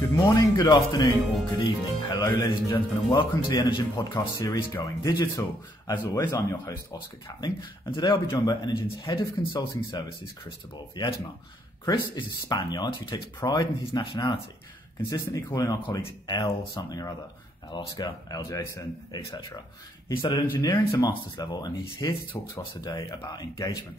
Good morning, good afternoon, or good evening. Hello, ladies and gentlemen, and welcome to the Enigen podcast series Going Digital. As always, I'm your host, Oscar Catling, and today I'll be joined by Enigen's Head of Consulting Services, Cristobal Viedma. Cris is a Spaniard who takes pride in his nationality, consistently calling our colleagues L something or other. L Oscar, L Jason, etc. He studied engineering to master's level, and he's here to talk to us today about Engagement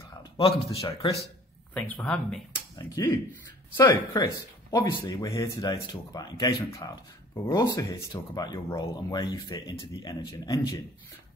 Cloud. Welcome to the show, Cris. Thanks for having me. Thank you. So, Cris, Obviously, we're here today to talk about Engagement Cloud, but we're also here to talk about your role and where you fit into the Enigen engine.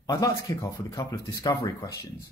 I'd like to kick off with a couple of discovery questions.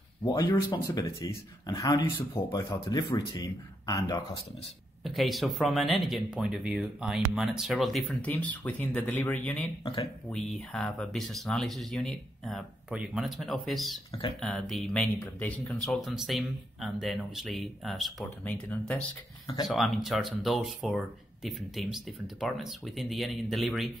What are your responsibilities and how do you support both our delivery team and our customers? Okay, so from an Enigen point of view, I manage several different teams within the delivery unit. Okay. We have a business analysis unit, a project management office, okay. Uh, the main implementation consultants team, and then obviously uh, support and maintenance desk. Okay. So I'm in charge on those for different teams, different departments within the Enigen delivery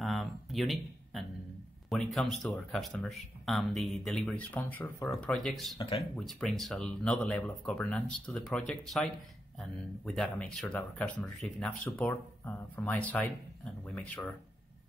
um, unit. And when it comes to our customers, I'm the delivery sponsor for our projects, okay. which brings another level of governance to the project side and with that, I make sure that our customers receive enough support uh, from my side, and we make sure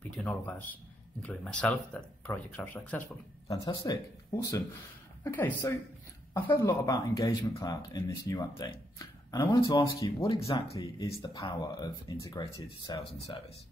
between all of us, including myself, that projects are successful. Fantastic, awesome. Okay, so I've heard a lot about Engagement Cloud in this new update, and I wanted to ask you, what exactly is the power of integrated sales and service?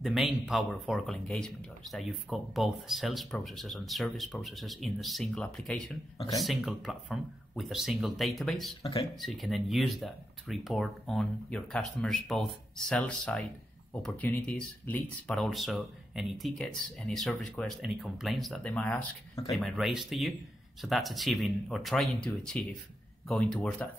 The main power of Oracle Engagement Cloud is that you've got both sales processes and service processes in a single application, okay. a single platform with a single database. Okay. So you can then use that to report on your customers' both sales side opportunities, leads, but also any tickets, any service requests, any complaints that they might ask, okay. they might raise to you. So that's achieving or trying to achieve going towards that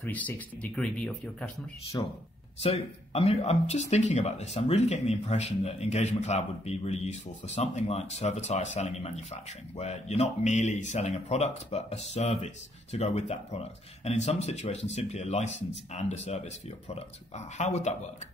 360 degree view of your customers. Sure. So, I mean, I'm just thinking about this. I'm really getting the impression that Engagement Cloud would be really useful for something like servitized selling in manufacturing, where you're not merely selling a product, but a service to go with that product. And in some situations, simply a license and a service for your product. Uh, how would that work?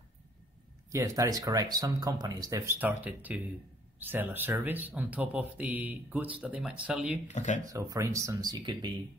Yes, that is correct. Some companies, they've started to sell a service on top of the goods that they might sell you. Okay. So, for instance, you could be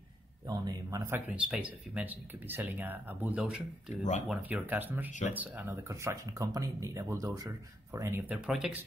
on a manufacturing space, if you mentioned, you could be selling a, a bulldozer to right. one of your customers. Sure. Let's another construction company need a bulldozer for any of their projects,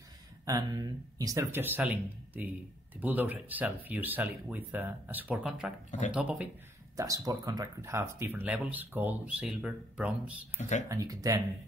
and instead of just selling the the bulldozer itself, you sell it with a, a support contract okay. on top of it. That support contract could have different levels: gold, silver, bronze, okay. and you could then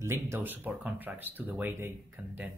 link those support contracts to the way they can then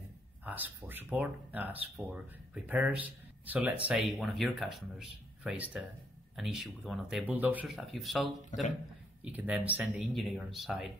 ask for support, ask for repairs. So let's say one of your customers faced a an issue with one of their bulldozers that you've sold okay. them, you can then send the engineer on site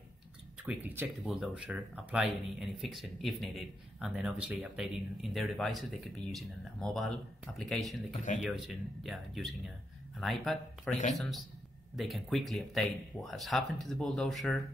to quickly check the bulldozer, apply any, any fixing if needed, and then obviously updating in their devices. They could be using a mobile application, they could okay. be using, yeah, using a, an iPad, for okay. instance. They can quickly update what has happened to the bulldozer,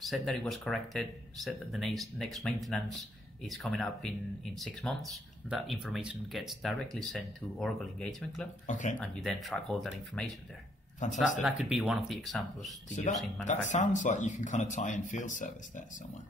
said that it was corrected, said that the next, next maintenance is coming up in, in six months that information gets directly sent to Oracle Engagement Cloud. Okay. And you then track all that information there. Fantastic. That, that could be one of the examples to so use that, in manufacturing. That sounds like you can kind of tie in field service there somewhere.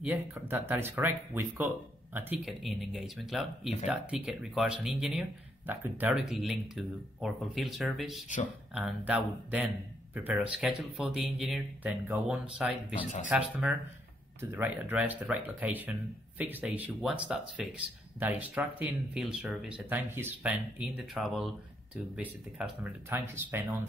Yeah, that, that is correct. We've got a ticket in Engagement Cloud. If okay. that ticket requires an engineer, that could directly link to Oracle Field Service. Sure. And that would then prepare a schedule for the engineer, then go on site, visit Fantastic. the customer to the right address, the right location, fix the issue. Once that's fixed, that is tracked in field service, the time he spent in the travel to visit the customer, the time he spent on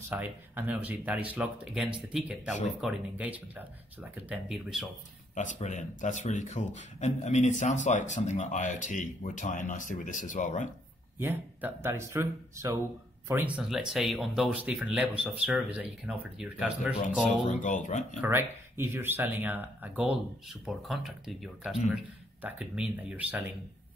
site, and then obviously that is locked against the ticket that sure. we've got in Engagement Cloud, so that could then be resolved. That's brilliant. That's really cool. And I mean, it sounds like something like IoT would tie in nicely with this as well, right? Yeah, that, that is true. So, for instance, let's say on those different levels of service that you can offer to your customers, bronze, gold, silver, and gold, right? Yeah. Correct. If you're selling a, a gold support contract to your customers, mm. that could mean that you're selling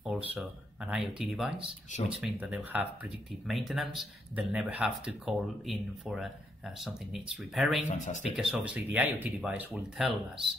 also an IoT device, sure. which means that they'll have predictive maintenance. They'll never have to call in for a, uh, something needs repairing Fantastic. because obviously the IoT device will tell us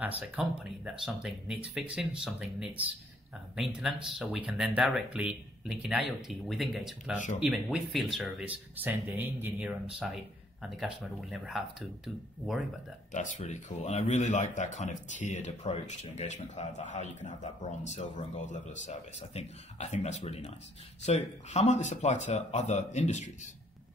as a company that something needs fixing, something needs uh, maintenance, so we can then directly link in IoT with Engagement Cloud, sure. even with field service, send the engineer on site and the customer will never have to, to worry about that. That's really cool. And I really like that kind of tiered approach to engagement cloud, that how you can have that bronze, silver and gold level of service. I think I think that's really nice. So how might this apply to other industries?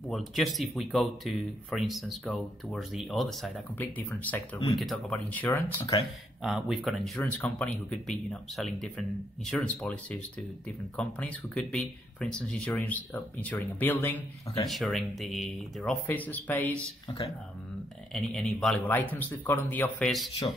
well, just if we go to, for instance, go towards the other side, a complete different sector, we hmm. could talk about insurance. Okay. Uh, we've got an insurance company who could be, you know, selling different insurance policies to different companies who could be, for instance, insuring uh, insuring a building, Okay. insuring the their office space, Okay. um, any any valuable items they've got in the office. Sure.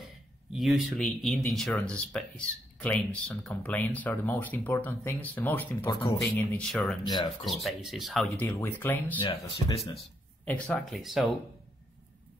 Usually, in the insurance space, claims and complaints are the most important things. The most important thing in the insurance Yeah, space is how you deal with claims. Yeah, that's your business. Exactly. So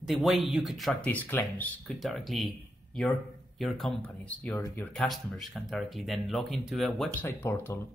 the way you could track these claims could directly your your companies, your your customers can directly then log into a website portal,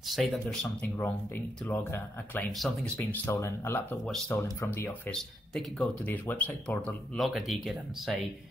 say that there's something wrong, they need to log a, a claim, something has been stolen, a laptop was stolen from the office. They could go to this website portal, log a ticket and say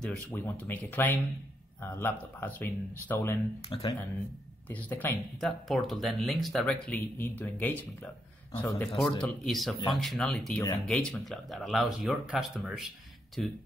there's we want to make a claim, a laptop has been stolen Okay. and this is the claim. That portal then links directly into Engagement Cloud. Oh, so the portal is a Yeah. functionality of Yeah. Engagement Cloud that allows your customers to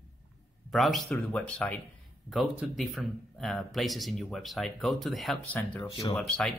browse through the website, go to different uh, places in your website, go to the help center of your Sure. website,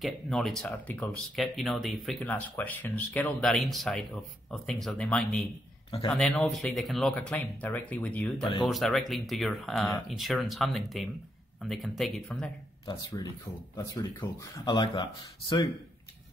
get knowledge articles, get you know the frequent asked questions, get all that insight of, of things that they might need. Okay. And then obviously they can log a claim directly with you that Brilliant. goes directly into your uh, Yeah. insurance handling team, and they can take it from there. That's really cool. That's really cool. I like that. So,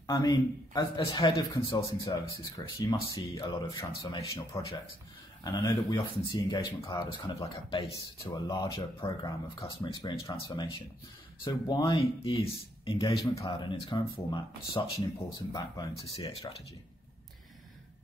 I mean, as, as head of consulting services, Cris, you must see a lot of transformational projects. And I know that we often see Engagement Cloud as kind of like a base to a larger program of customer experience transformation. So, why is Engagement Cloud in its current format such an important backbone to CX strategy?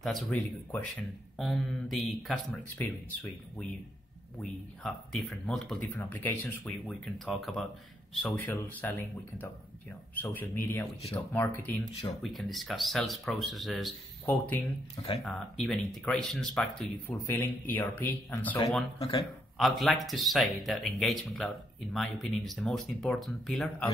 That's a really good question. On the customer experience suite, we we have different multiple different applications. We we can talk about social selling, we can talk you know social media, we can Sure. talk marketing, Sure. we can discuss sales processes, quoting, Okay. uh, even integrations back to fulfilling ERP and so on. Okay. I'd like to say that Engagement Cloud, in my opinion, is the most important pillar out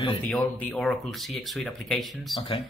Really? of the all the Oracle CX Suite applications Okay.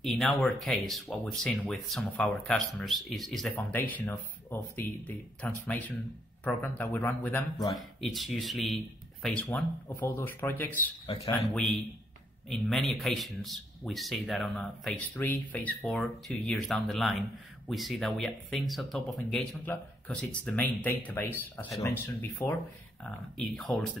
in our case, what we've seen with some of our customers is, is the foundation of, of the, the transformation program that we run with them. Right. It's usually phase one of all those projects. Okay. And we, in many occasions, we see that on a phase three, phase four, two years down the line, we see that we have things on top of Engagement Cloud because it's the main database, as Sure. I mentioned before. Um, it holds the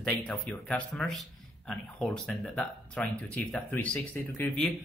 data of your customers and it holds then that, that trying to achieve that 360 degree view.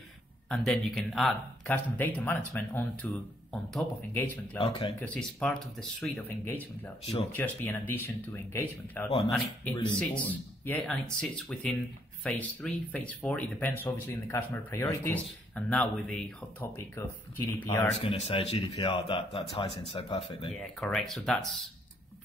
And then you can add custom data management onto on top of Engagement Cloud Okay. because it's part of the suite of Engagement Cloud. Sure. It would just be an addition to Engagement Cloud. Oh, and that's it, it really sits important. yeah, and it sits within phase three, phase four. It depends obviously on the customer priorities. And now with the hot topic of GDPR. I was going to say GDPR, that, that ties in so perfectly. yeah, correct. So that's,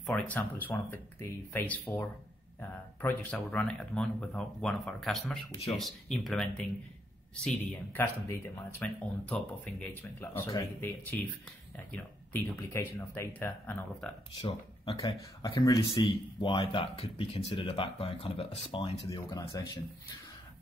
for example, is one of the, the phase four uh, projects that we're running at the moment with our, one of our customers, which Sure. is implementing CDM, custom data management, on top of Engagement Cloud. So they, they achieve, uh, you know, deduplication of data and all of that. Sure. Okay. I can really see why that could be considered a backbone, kind of a, a spine to the organization.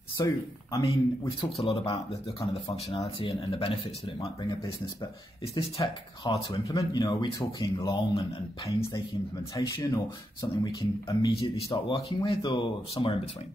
So, I mean, we've talked a lot about the, the kind of the functionality and, and the benefits that it might bring a business, but is this tech hard to implement? You know, are we talking long and, and painstaking implementation or something we can immediately start working with or somewhere in between?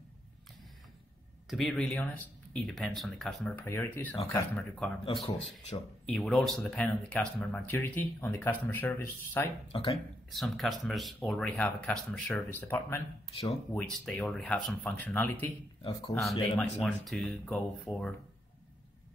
To be really honest, it depends on the customer priorities and Okay. customer requirements. Of course. Sure. It would also depend on the customer maturity on the customer service side. Okay. Some customers already have a customer service department, Sure. which they already have some functionality, Of course. and yeah, they might want sense. to go for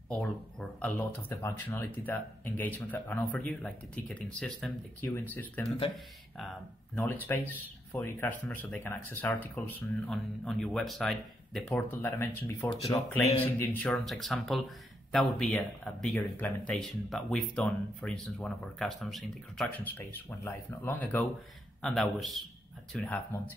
all or a lot of the functionality that engagement can offer you, like the ticketing system, the queuing system, Okay. um, knowledge base for your customers, so they can access articles on, on, on your website, the portal that I mentioned before to Sure. log claims Yeah. in the insurance example. That would be a, a bigger implementation, but we've done, for instance, one of our customers in the construction space went live not long ago, and that was a two and a half months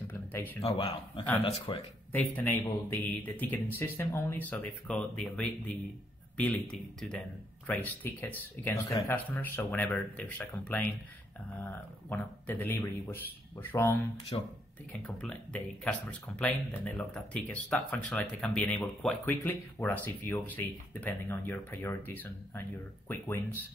implementation. Oh, wow. Okay. Um, that's quick. They've enabled the, the ticketing system only, so they've got the the ability to then raise tickets against their customers. So whenever there's a complaint, uh, one of the delivery was was wrong, Sure. They can complain. The customers complain, then they log that tickets. That functionality can be enabled quite quickly. Whereas if you obviously, depending on your priorities and, and your quick wins,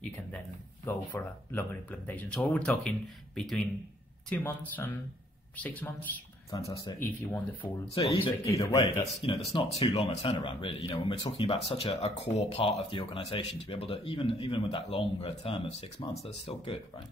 you can then go for a longer implementation. So we're talking between two months and six months Fantastic. If you want the full. So either either way, that's you know that's not too long a turnaround, really. You know, when we're talking about such a, a core part of the organisation, to be able to even even with that longer term of six months, that's still good, right?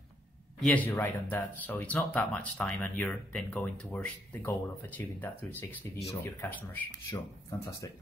Yes, you're right on that. So it's not that much time, and you're then going towards the goal of achieving that 360 view Sure. of your customers. Sure, fantastic.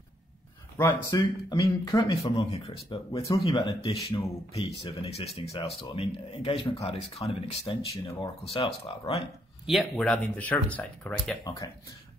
Right, so I mean, correct me if I'm wrong here, Cris, but we're talking about an additional piece of an existing sales tool. I mean, Engagement Cloud is kind of an extension of Oracle Sales Cloud, right? Yeah, we're adding the service side, correct? Yeah. Okay.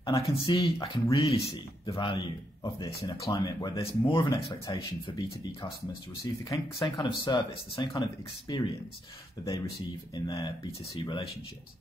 And I can see, I can really see the value of this in a climate where there's more of an expectation for B2B customers to receive the same kind of service, the same kind of experience that they receive in their B2C relationships.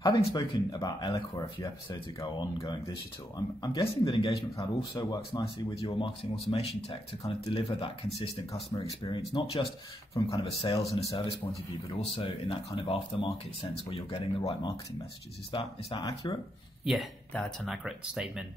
Having spoken about Eloqua a few episodes ago on Going Digital, I'm, I'm guessing that Engagement Cloud also works nicely with your marketing automation tech to kind of deliver that consistent customer experience, not just from kind of a sales and a service point of view, but also in that kind of aftermarket sense where you're getting the right marketing messages. Is that is that accurate? Yeah, that's an accurate statement.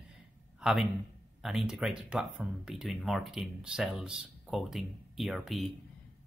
Having an integrated platform between marketing, sales, quoting, ERP,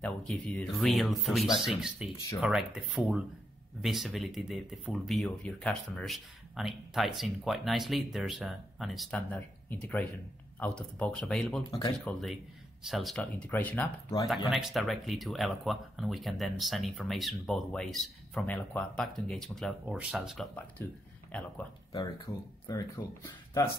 that will give you the, The real full spectrum. 360, Sure. correct, the full visibility, the, the full view of your customers, and it ties in quite nicely. There's a, an standard integration out of the box available, which is called the Sales Cloud Integration app. Right, that yeah. connects directly to Eloqua, and we can then send information both ways from Eloqua back to Engagement Cloud or Sales Cloud back to Eloqua. Very cool. Very cool. That's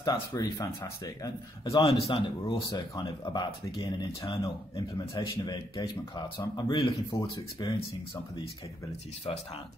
that's really fantastic. And as I understand it, we're also kind of about to begin an internal implementation of Engagement Cloud. So I'm, I'm really looking forward to experiencing some of these capabilities firsthand.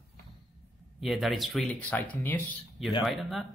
Yeah, that is really exciting news. You're Yeah. right on that.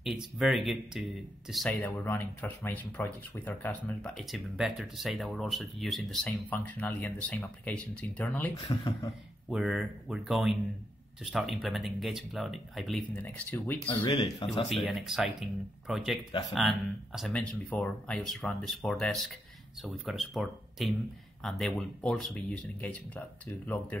It's very good to, to say that we're running transformation projects with our customers, but it's even better to say that we're also using the same functionality and the same applications internally. we're we're going to start implementing Engagement Cloud, I believe, in the next two weeks. Oh, really? fantastic It will be an exciting project. Definitely. And as I mentioned before, I also run the support desk, so we've got a support team, and they will also be using Engagement Cloud to log their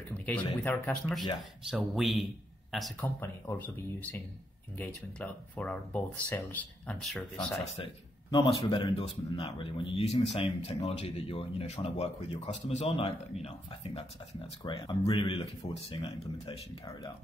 communication Brilliant. with our customers. Yeah. So we, as a company, also be using Engagement Cloud for our both sales and service side. Not much of a better endorsement than that, really. When you're using the same technology that you're, you know, trying to work with your customers on, I, you know, I think that's, I think that's great. I'm really, really looking forward to seeing that implementation carried out.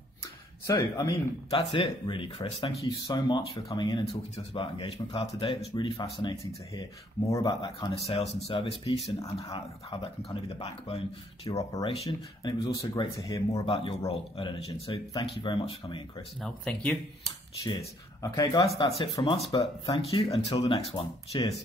So, I mean, that's it, really, Cris. Thank you so much for coming in and talking to us about Engagement Cloud today. It was really fascinating to hear more about that kind of sales and service piece and, and how, how that can kind of be the backbone to your operation. And it was also great to hear more about your role at Enigen. So, thank you very much for coming in, Cris. No, thank you. Cheers. Okay, guys, that's it from us, but thank you. Until the next one. Cheers.